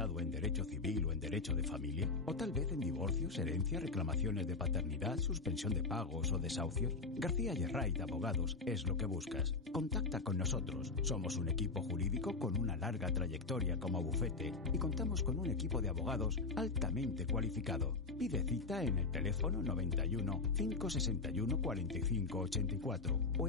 En derecho civil o en derecho de familia? ¿O tal vez en divorcios, herencia, reclamaciones de paternidad, suspensión de pagos o desahucios? García Yerrait Abogados es lo que buscas. Contacta con nosotros. Somos un equipo jurídico con una larga trayectoria como bufete y contamos con un equipo de abogados altamente cualificado. Pide cita en el teléfono 91 561 45 84 o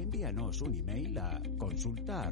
envíanos un email a consulta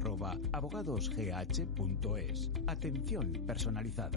abogadosgh.es. Atención personalizada.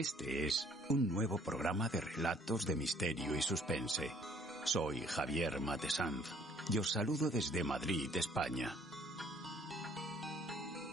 Este es un nuevo programa de relatos de misterio y suspense. Soy Javier Matesanz y os saludo desde Madrid, España.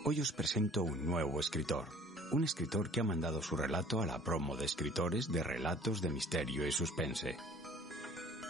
Hoy os presento un nuevo escritor, un escritor que ha mandado su relato a la promo de escritores de relatos de misterio y suspense.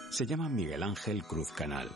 Se llama Miguel Ángel Cruz Canal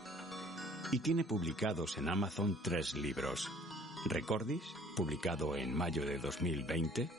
y tiene publicados en Amazon tres libros. Recordis, publicado en mayo de 2020,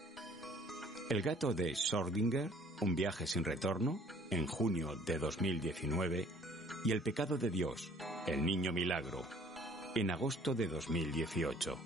El gato de Sordinger, Un viaje sin retorno, en junio de 2019, y El pecado de Dios, El niño milagro, en agosto de 2018.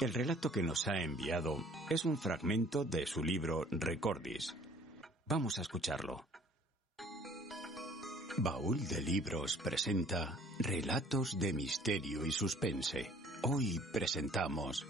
El relato que nos ha enviado es un fragmento de su libro Recordis. Vamos a escucharlo. Baúl de Libros presenta Relatos de Misterio y Suspense. Hoy presentamos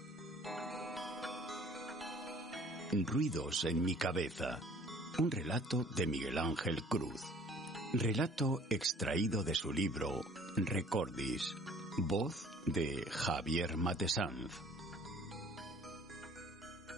Ruidos en mi cabeza. Un relato de Miguel Ángel Cruz. Relato extraído de su libro Recordis. Voz de Javier Matesanz.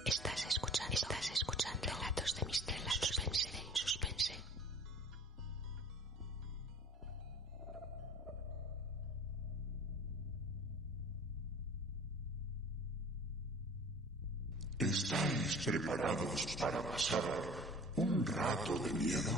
Estás escuchando, estás escuchando relatos de misterio, ¿Estáis preparados para pasar un rato de miedo?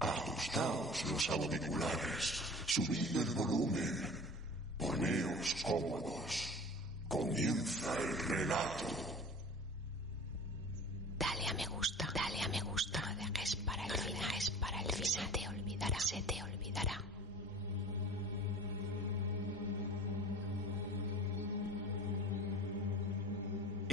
Ajustaos los auriculares, subid el volumen, poneos cómodos. Comienza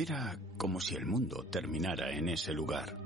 Era como si el mundo terminara en ese lugar.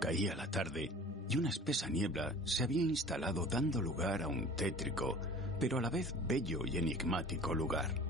Caía la tarde y una espesa niebla se había instalado dando lugar a un tétrico, pero a la vez bello y enigmático lugar.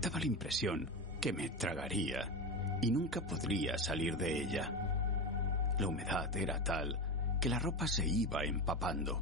Daba la impresión que me tragaría y nunca podría salir de ella. La humedad era tal que la ropa se iba empapando.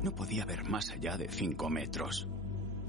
No podía ver más allá de cinco metros.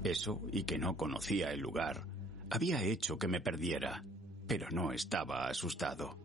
Eso y que no conocía el lugar había hecho que me perdiera, pero no estaba asustado.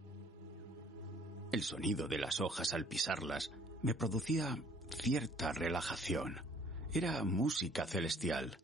El sonido de las hojas al pisarlas me producía cierta relajación. Era música celestial.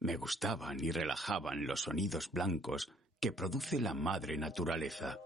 Me gustaban y relajaban los sonidos blancos que produce la madre naturaleza.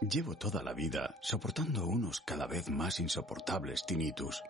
Llevo toda la vida soportando unos cada vez más insoportables tinnitus,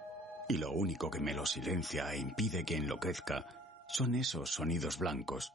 y lo único que me lo silencia e impide que enloquezca son esos sonidos blancos.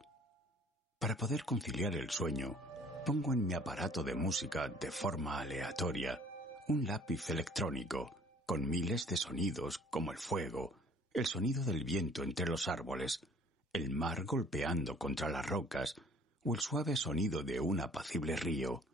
Para poder conciliar el sueño, pongo en mi aparato de música de forma aleatoria un lápiz electrónico con miles de sonidos como el fuego, el sonido del viento entre los árboles, el mar golpeando contra las rocas o el suave sonido de un apacible río.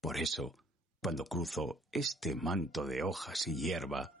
Por eso, cuando cruzo este manto de hojas y hierba,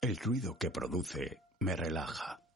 el ruido que produce me relaja.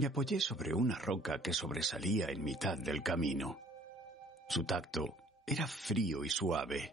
Me apoyé sobre una roca que sobresalía en mitad del camino. Su tacto era frío y suave.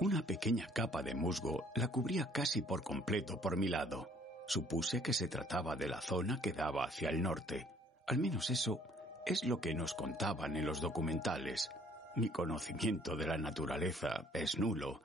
Una pequeña capa de musgo la cubría casi por completo por mi lado. Supuse que se trataba de la zona que daba hacia el norte. Al menos eso es lo que nos contaban en los documentales. Mi conocimiento de la naturaleza es nulo.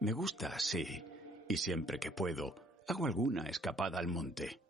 Me gusta, sí, y siempre que puedo, hago alguna escapada al monte.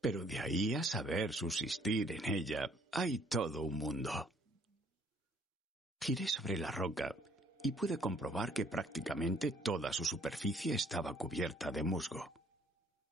Pero de ahí a saber subsistir en ella, hay todo un mundo. Giré sobre la roca y pude comprobar que prácticamente toda su superficie estaba cubierta de musgo.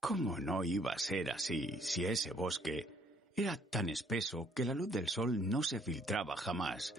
¿Cómo no iba a ser así si ese bosque era tan espeso que la luz del sol no se filtraba jamás,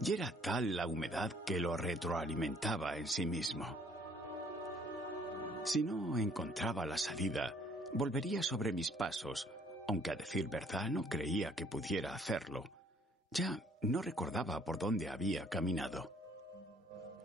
y era tal la humedad que lo retroalimentaba en sí mismo? Si no encontraba la salida, volvería sobre mis pasos, aunque a decir verdad no creía que pudiera hacerlo. Ya no recordaba por dónde había caminado.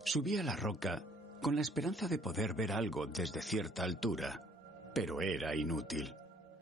Subí a la roca con la esperanza de poder ver algo desde cierta altura pero era inútil.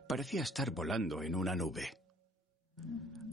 Parecía estar volando en una nube.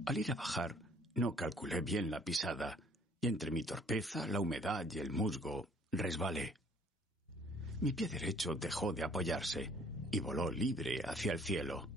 Al ir a bajar, no calculé bien la pisada, y entre mi torpeza, la humedad y el musgo, resbalé. Mi pie derecho dejó de apoyarse y voló libre hacia el cielo.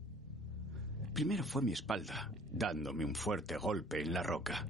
Primero fue mi espalda, dándome un fuerte golpe en la roca.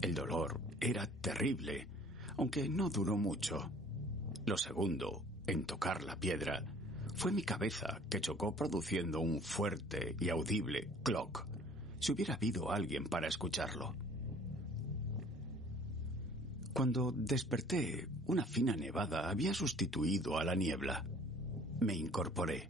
El dolor era terrible, aunque no duró mucho. Lo segundo, en tocar la piedra, fue mi cabeza que chocó produciendo un fuerte y audible clock, si hubiera habido alguien para escucharlo. Cuando desperté, una fina nevada había sustituido a la niebla. Me incorporé.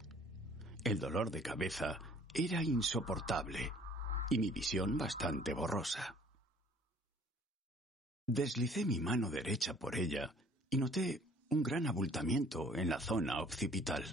El dolor de cabeza era insoportable y mi visión bastante borrosa. Deslicé mi mano derecha por ella y noté un gran abultamiento en la zona occipital.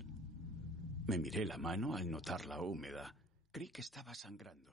Me miré la mano al notarla húmeda. Creí que estaba sangrando.